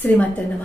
శ్రీమంత నమ.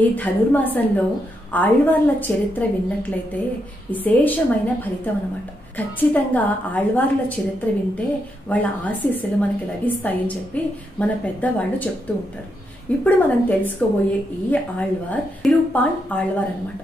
ఈ ధనుర్మాసంలో ఆళ్వార్ల చరిత్ర విన్నట్లయితే విశేషమైన ఫలితం అనమాట ఖచ్చితంగా ఆళ్వార్ల చరిత్ర వింటే వాళ్ళ ఆశీస్సులు మనకి లభిస్తాయని చెప్పి మన పెద్దవాళ్ళు చెప్తూ ఉంటారు. ఇప్పుడు మనం తెలుసుకోబోయే ఈ ఆళ్వార్ తిరుపాన్ ఆళ్వార్ అన్నమాట.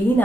ఈయన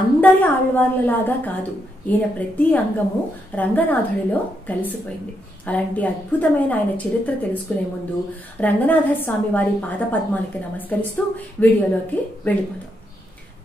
అందరి ఆళ్వార్లలాగా కాదు ఈయన ప్రతి అంగము రంగనాథుడిలో కలిసిపోయింది. అలాంటి అద్భుతమైన ఆయన చరిత్ర తెలుసుకునే ముందు రంగనాథ స్వామి వారి పాదపద్మానికి నమస్కరిస్తూ వీడియోలోకి వెళ్ళిపోతాం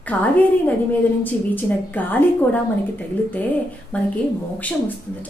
కావేరీ నది మీద నుంచి వీచిన గాలి కూడా మనకి తగిలితే మనకి మోక్షం వస్తుందట.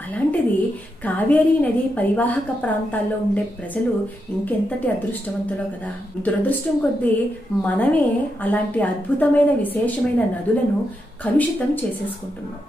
అలాంటిది కావేరీ నది పరివాహక ప్రాంతాల్లో ఉండే ప్రజలు ఇంకెంతటి అదృష్టవంతులో కదా? దురదృష్టం కొద్దీ మనమే అలాంటి అద్భుతమైన విశేషమైన నదులను కలుషితం చేసేసుకుంటున్నాం.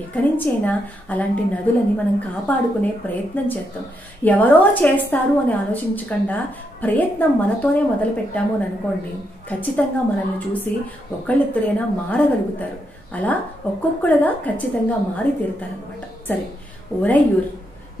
ఎక్కడి నుంచైనా అలాంటి నదులని మనం కాపాడుకునే ప్రయత్నం చేస్తాం ఎవరో చేస్తారు అని ఆలోచించకుండా ప్రయత్నం మనతోనే మొదలు పెట్టాము అని అనుకోండి ఖచ్చితంగా మనల్ని చూసి ఒకళ్ళిద్దరైనా మారగలుగుతారు. అలా ఒక్కొక్కడుగా ఖచ్చితంగా మారి తీరుతారనమాట సరే ఒరైయూర్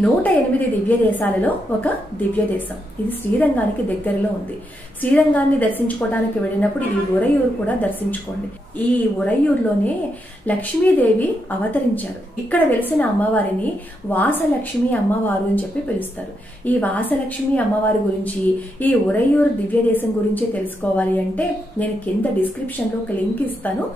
నూట ఎనిమిది దివ్య దేశాలలో ఒక దివ్య దేశం ఇది శ్రీరంగానికి దగ్గరలో ఉంది. శ్రీరంగాన్ని దర్శించుకోవడానికి వెళ్ళినప్పుడు ఈ ఉరయూరు కూడా దర్శించుకోండి. ఈ ఉరయూరులోనే లక్ష్మీదేవి అవతరించారు. ఇక్కడ వెలిసిన అమ్మవారిని వాసలక్ష్మి అమ్మవారు అని చెప్పి పిలుస్తారు. ఈ వాసలక్ష్మి అమ్మవారి గురించి ఈ ఉరయూరు దివ్య దేశం గురించి తెలుసుకోవాలి అంటే నేను కింద డిస్క్రిప్షన్లో ఒక లింక్ ఇస్తాను.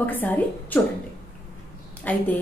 ఒకసారి చూడండి. అయితే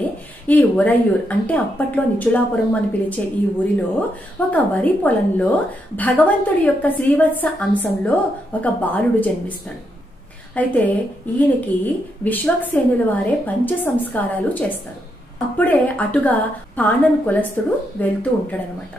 ఈ ఉరయ్యూర్ అంటే అప్పట్లో నిచులాపురం అని పిలిచే ఈ ఊరిలో ఒక వరి పొలంలో భగవంతుడి యొక్క శ్రీవత్స అంశంలో ఒక బాలుడు జన్మిస్తాడు. అయితే ఈయనకి విశ్వక్సేనుల వారే పంచ సంస్కారాలు చేస్తారు. అప్పుడే అటుగా పాండన్ కులస్తుడు వెళ్తూ ఉంటాడనమాట.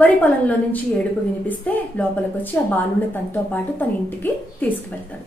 వరి పొలంలో నుంచి ఏడుపు వినిపిస్తే లోపలికొచ్చి ఆ బాలుని తనతో పాటు తన ఇంటికి తీసుకువెళ్తాడు.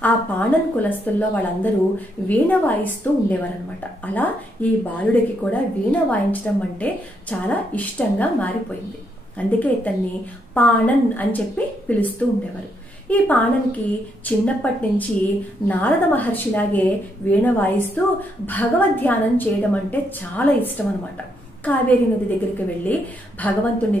ఆ పాణన్ కులస్తుల్లో వాళ్ళందరూ వీణ వాయిస్తూ ఉండేవారనమాట అలా ఈ బాలుడికి కూడా వీణ వాయించడం అంటే చాలా ఇష్టంగా మారిపోయింది. అందుకే ఇతన్ని పాణన్ అని చెప్పి పిలుస్తూ ఉండేవారు. ఈ పాణన్కి చిన్నప్పటి నుంచి నారద మహర్షిలాగే వీణ వాయిస్తూ భగవద్ ధ్యానం చేయడం అంటే చాలా ఇష్టం అనమాట కావేరీ నది దగ్గరికి వెళ్ళి భగవంతుణ్ణి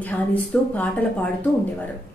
ధ్యానిస్తూ పాటలు పాడుతూ ఉండేవారు.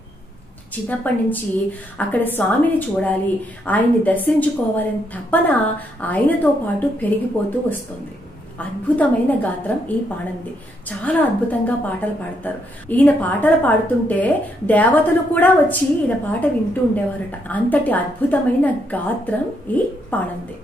చిన్నప్పటి నుంచి అక్కడ స్వామిని చూడాలి ఆయన్ని దర్శించుకోవాలని తపన ఆయనతో పాటు పెరిగిపోతూ వస్తుంది. అద్భుతమైన గాత్రం ఈ పాడంది. చాలా అద్భుతంగా పాటలు పాడతారు. ఈయన పాటలు పాడుతుంటే దేవతలు కూడా వచ్చి ఈయన పాట వింటూ ఉండేవారట. అంతటి అద్భుతమైన గాత్రం ఈ పాడంది.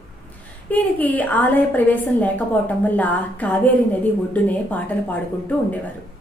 ఈయనకి ఆలయ ప్రవేశం లేకపోవటం వల్ల కావేరీ నది ఒడ్డునే పాటలు పాడుకుంటూ ఉండేవారు.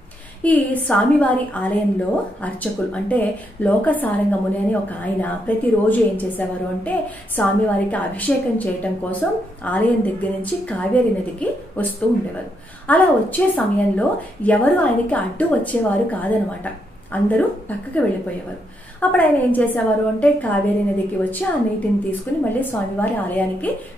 ఈ స్వామివారి ఆలయంలో అర్చకులు అంటే లోకసారంగముని అని ఒక ఆయన ప్రతిరోజు ఏం చేసేవారు అంటే స్వామివారికి అభిషేకం చేయటం కోసం ఆలయం దగ్గర నుంచి కావేరి నదికి వస్తూ ఉండేవారు. అలా వచ్చే సమయంలో ఎవరు ఆయనకి అడ్డు వచ్చేవారు కాదనమాట. అందరూ పక్కకు వెళ్ళిపోయేవారు. అప్పుడు ఆయన ఏం చేసేవారు అంటే కావేరి నదికి వచ్చి ఆ నీటిని తీసుకుని మళ్ళీ స్వామివారి ఆలయానికి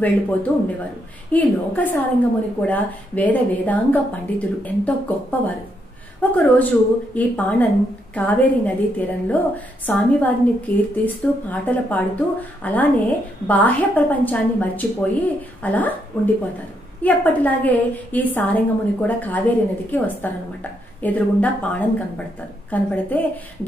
వెళ్ళిపోతూ ఉండేవారు. ఈ లోకసారంగముని కూడా వేద వేదాంగ పండితులు ఎంతో గొప్పవారు. ఒకరోజు ఈ పాణన్ కావేరి నదీ తీరంలో స్వామివారిని కీర్తిస్తూ పాటలు పాడుతూ అలానే బాహ్య ప్రపంచాన్ని మర్చిపోయి అలా ఉండిపోతారు. ఎప్పటిలాగే ఈ సారంగముని కూడా కావేరి నదికి వస్తారనమాట ఎదురుగుండా పాణం కనపడతారు. కనపడితే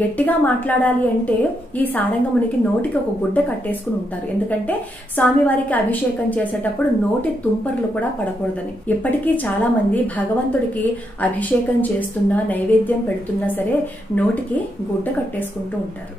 గట్టిగా మాట్లాడాలి అంటే ఈ సారంగమునికి నోటికి ఒక గుడ్డ కట్టేసుకుని ఉంటారు. ఎందుకంటే స్వామివారికి అభిషేకం చేసేటప్పుడు నోటి తుంపర్లు కూడా పడకూడదని. ఇప్పటికీ చాలా మంది భగవంతుడికి అభిషేకం చేస్తున్నా నైవేద్యం పెడుతున్నా సరే నోటికి గుడ్డ కట్టేసుకుంటూ ఉంటారు.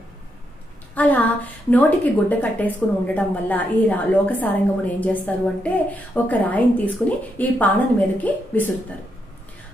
అలా నోటికి గుడ్డ కట్టేసుకుని ఉండటం వల్ల ఈ లోక సారంగమును ఏం చేస్తారు అంటే ఒక రాయిని తీసుకుని ఈ పానని మీదకి విసురుతారు.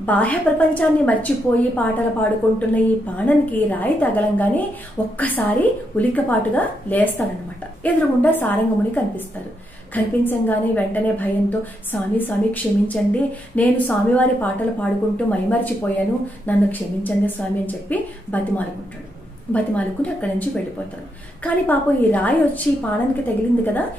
బాహ్య ప్రపంచాన్ని మర్చిపోయి పాటలు పాడుకుంటున్న ఈ పాణన్కి రాయి తగలంగానే ఒక్కసారి ఉలికపాటుగా లేస్తాడనమాట ఎదురుగుండా సారంగముని కనిపిస్తారు. కనిపించంగానే వెంటనే భయంతో స్వామి స్వామి క్షమించండి. నేను స్వామివారి పాటలు పాడుకుంటూ మైమర్చిపోయాను. నన్ను క్షమించండి స్వామి అని చెప్పి బతిమాలుకుంటాడు. బతిమాలుకుని అక్కడి నుంచి వెళ్ళిపోతారు కానీ పాపం ఈ రాయి వచ్చి పానానికి తగిలింది కదా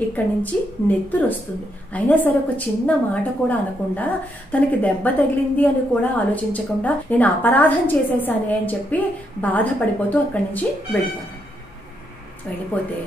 ఇక్కడి నుంచి నెత్తురు వస్తుంది. అయినా సరే ఒక చిన్న మాట కూడా అనకుండా తనకి దెబ్బ తగిలింది అని కూడా ఆలోచించకుండా నేను అపరాధం చేసేసానే అని చెప్పి బాధపడిపోతూ అక్కడి నుంచి వెళ్ళిపోతాను వెళ్ళిపోతే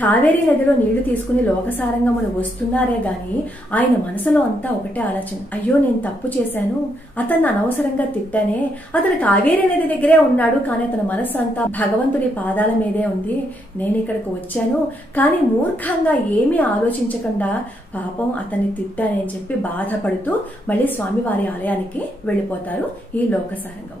కావేరీ నదిలో నీళ్ళు తీసుకుని లోకసారంగములు వస్తున్నారే గాని ఆయన మనసులో అంతా ఒకటే ఆలోచన. అయ్యో నేను తప్పు చేశాను. అతన్ని అనవసరంగా తిట్టానే. అతను కావేరీ నది దగ్గరే ఉన్నాడు కానీ అతని మనసు అంతా భగవంతుడి పాదాల మీదే ఉంది. నేను ఇక్కడికి వచ్చాను కానీ మూర్ఖంగా ఏమీ ఆలోచించకుండా పాపం అతన్ని తిట్టానని చెప్పి బాధపడుతూ మళ్ళీ స్వామివారి ఆలయానికి వెళ్ళిపోతారు ఈ లోకసారంగం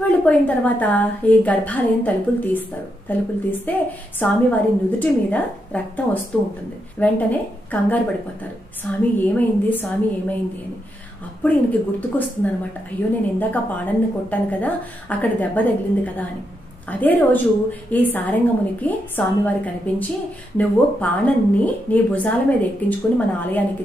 వెళ్ళిపోయిన తర్వాత ఈ గర్భాలయం తలుపులు తీస్తారు. తలుపులు తీస్తే స్వామివారి నుదుటి మీద రక్తం వస్తూ ఉంటుంది. వెంటనే కంగారు పడిపోతారు. స్వామి ఏమైంది? స్వామి ఏమైంది? అని. అప్పుడు ఈయనకి గుర్తుకొస్తుంది అనమాట అయ్యో నేను ఇందాక పాడన్ని కొట్టాను కదా అక్కడ దెబ్బ తగిలింది కదా అని. అదే రోజు ఈ సారంగమునికి స్వామివారు కనిపించి నువ్వు పాణన్ని నీ భుజాల మీద ఎక్కించుకుని మన ఆలయానికి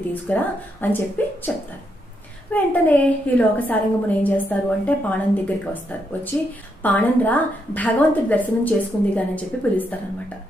తీసుకురా అని చెప్పి చెప్తారు. వెంటనే ఈ లోకసారంగమును ఏం చేస్తారు అంటే పాణం దగ్గరికి వస్తారు. వచ్చి పాణం రా భగవంతుడి దర్శనం చేసుకుంది కానీ చెప్పి పిలుస్తారనమాట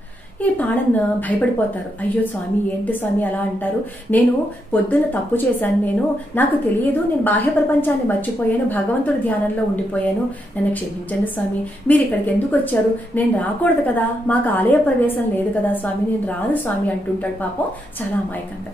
ఈ పాణన్ భయపడిపోతారు. అయ్యో స్వామి ఏంటి స్వామి అలా అంటారు? నేను పొద్దున తప్పు చేశాను. నేను నాకు తెలియదు నేను బాహ్య ప్రపంచాన్ని మర్చిపోయాను భగవంతుడి ధ్యానంలో ఉండిపోయాను. నన్ను క్షమించండి స్వామి. మీరు ఇక్కడికి ఎందుకు వచ్చారు? నేను రాకూడదు కదా. మాకు ఆలయ ప్రవేశం లేదు కదా స్వామి. నేను రాను స్వామి అంటుంటాడు పాపం. చాలా అమాయకంగా.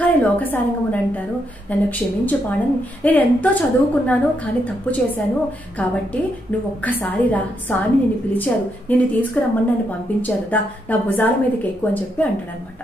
కానీ లోకసారంగముడు అంటారు నన్ను క్షమించు పాడని నేను ఎంతో చదువుకున్నాను కానీ తప్పు చేశాను. కాబట్టి నువ్వు ఒక్కసారి రా. స్వామి నిన్ను పిలిచారు. నిన్ను తీసుకురమ్మని నన్ను పంపించారు. దా నా భుజాల మీదకి ఎక్కువ అని చెప్పి అంటాడనమాట.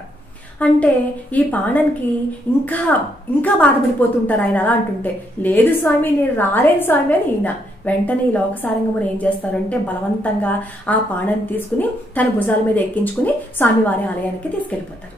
అంటే ఈ పాణన్కి ఇంకా ఇంకా బాధపడిపోతుంటారు ఆయన అలా అంటుంటే. లేదు స్వామి నేను రాలేను స్వామి అని ఈయన. వెంటనే ఈ లోకసారంగమును ఏం చేస్తారంటే బలవంతంగా ఆ పాణని తీసుకుని తన భుజాల మీద ఎక్కించుకుని స్వామివారి ఆలయానికి తీసుకెళ్ళిపోతారు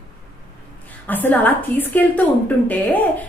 అసలు అలా తీసుకెళ్తూ ఉంటుంటే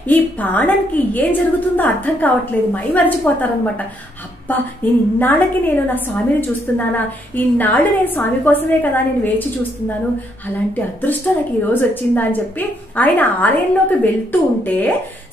ఈ పాణన్కి ఏం జరుగుతుందో అర్థం కావట్లేదు. మై మరిచిపోతారనమాట అబ్బా నేను ఇన్నాళ్ళకి నేను నా స్వామిని చూస్తున్నానా? ఇన్నాళ్ళు నేను స్వామి కోసమే కదా నేను వేచి చూస్తున్నాను? అలాంటి అదృష్టం నాకు ఈ రోజు వచ్చిందా అని చెప్పి ఆయన ఆలయంలోకి వెళ్తూ ఉంటే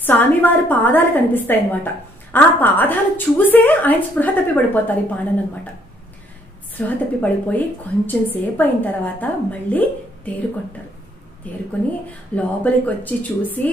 స్వామివారి పాదాలు కనిపిస్తాయి అనమాట ఆ పాదాలు చూసే ఆయన స్పృహ తప్పి పడిపోతారు ఈ పాణన్ అనమాట స్పృహ తప్పి పడిపోయి కొంచెం సేపు అయిన తర్వాత మళ్ళీ తేరుకుంటారు. తేరుకుని లోపలికి వచ్చి చూసి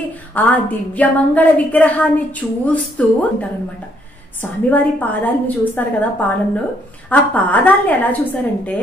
ఆ దివ్యమంగళ విగ్రహాన్ని చూస్తూ ఉంటారనమాట స్వామివారి పాదాలను చూస్తారు కదా పాలన్ను ఆ పాదాలను ఎలా చూసారంటే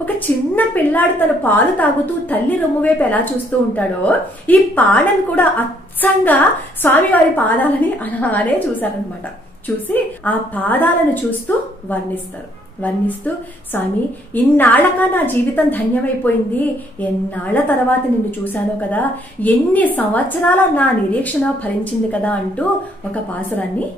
ఒక చిన్న పిల్లాడు తన పాలు తాగుతూ తల్లి రొమ్ము వైపు ఎలా చూస్తూ ఉంటాడో ఈ పాలను కూడా అచ్చంగా స్వామివారి పాదాలని అలానే చూశారనమాట చూసి ఆ పాదాలను చూస్తూ వర్ణిస్తారు. వర్ణిస్తూ స్వామి ఇన్నాళ్ళగా నా జీవితం ధన్యమైపోయింది. ఎన్నాళ్ళ తర్వాత నిన్ను చూశాను కదా. ఎన్ని సంవత్సరాల నా నిరీక్షణ ఫలించింది కదా అంటూ ఒక పాసురాన్ని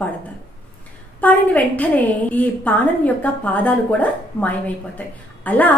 పాడతారు. పాడిన వెంటనే ఈ పాణం యొక్క పాదాలు కూడా మాయమైపోతాయి. అలా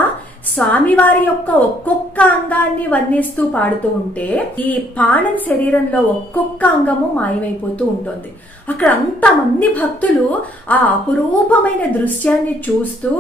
స్వామివారి యొక్క ఒక్కొక్క అంగాన్ని వర్ణిస్తూ పాడుతూ ఉంటే ఈ పాణం శరీరంలో ఒక్కొక్క అంగము మాయమైపోతూ ఉంటుంది. అక్కడ అంతమంది భక్తులు ఆ అపురూపమైన దృశ్యాన్ని చూస్తూ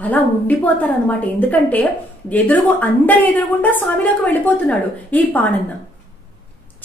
అలా ఉండిపోతారనమాట ఎందుకంటే ఎదురుగు అందరు ఎదురుగుండా స్వామిలోకి వెళ్ళిపోతున్నాడు ఈ పాణన్న.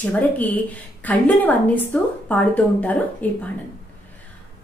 చివరికి కళ్ళుని వర్ణిస్తూ పాడుతూ ఉంటారు ఈ పాణన్.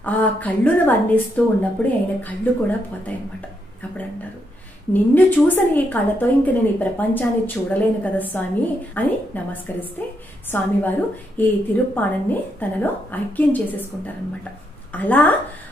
ఆ కళ్ళును వర్ణిస్తూ ఉన్నప్పుడు ఆయన కళ్ళు కూడా పోతాయి అనమాట అప్పుడు అంటారు నిన్ను చూసని ఈ కళ్ళతో ఇంక నేను ఈ ప్రపంచాన్ని చూడలేను కదా స్వామి అని నమస్కరిస్తే స్వామివారు ఈ తిరుప్పాణాన్ని తనలో ఐక్యం చేసేసుకుంటారనమాట అలా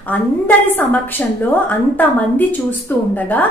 అందరి సమక్షంలో అంతమంది చూస్తూ ఉండగా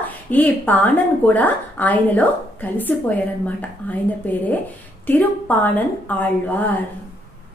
ఈ పాణన్ కూడా ఆయనలో కలిసిపోయారనమాట ఆయన పేరే తిరుప్పాణన్ ఆళ్వార్.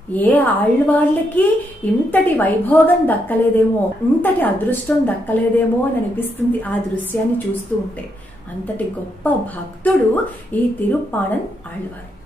ఏ ఆళ్ళవాళ్ళకి ఇంతటి వైభోగం దక్కలేదేమో ఇంతటి అదృష్టం దక్కలేదేమో అని అనిపిస్తుంది ఆ దృశ్యాన్ని చూస్తూ ఉంటే. అంతటి గొప్ప భక్తుడు ఈ తిరుప్పాణన్ ఆళ్ళవారు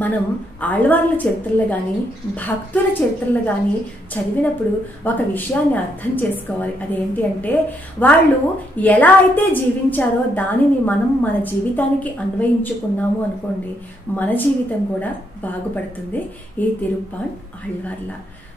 మనం ఆళ్వార్ల చరిత్రలు కానీ భక్తుల చరిత్రలు కానీ చదివినప్పుడు ఒక విషయాన్ని అర్థం చేసుకోవాలి. అదేంటి అంటే వాళ్ళు ఎలా అయితే జీవించారో దానిని మనం మన జీవితానికి అన్వయించుకున్నాము అనుకోండి మన జీవితం కూడా బాగుపడుతుంది. ఈ తిరుప్పాన్ ఆళ్వార్ల.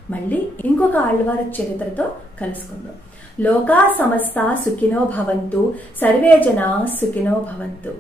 మళ్ళీ ఇంకొక ఆళ్వార్ చరిత్రతో కలుసుకుందాం. లోకా సమస్త సుఖినో భవంతు సర్వే జన సుఖినో భవంతు.